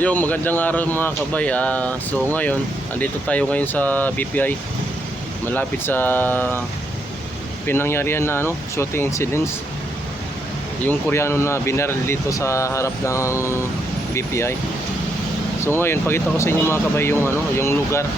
Yung magandang araw mga kabay. Ah, so ngayon, andito tayo ngayon sa BPI. Malapit sa pinangyarihan na ano, shooting incidents. Yung Koreano na binaril dito sa harap ng BPI. So ngayon, pakita ko sa inyo mga kabay yung ano, yung lugar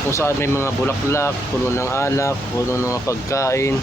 kung saan may mga bulaklak, puno ng alak, puno ng mga pagkain.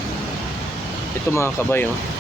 Ito mga kabay, oh.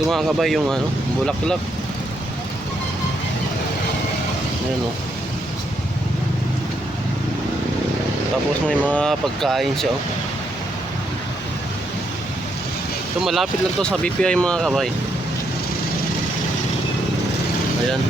Ito mga kabay yung ano, bulaklak. Ayan oh. Tapos may mga pagkain siya oh. Ito malapit lang to sa BPI mga kabay. Ayan.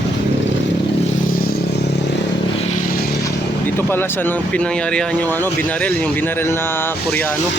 Dito pala sa nang pinangyarihan yung ano, binaril, yung binaril na Koreano.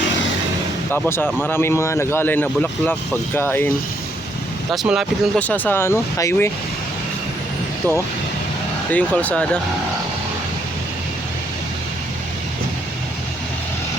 Tapos ah, maraming mga nag-alay na bulaklak, pagkain. Tapos malapit lang to sa, sa ano, highway. Ito oh. Ito yung kalsada.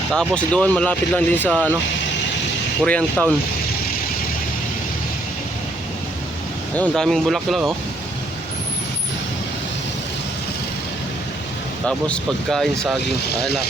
Tapos doon malapit lang din sa ano, Korean Town. Ayun, daming bulaklak oh. Tapos pagkain saging, alak.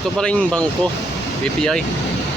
Ito pa rin yung bangko, BPI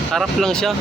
harap lang siya.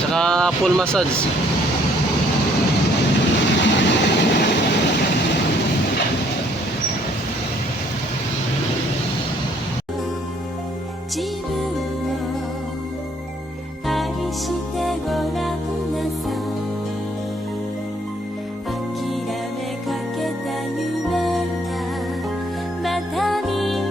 Tsaka full massage. Jibu wo, ari shite go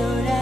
soledad.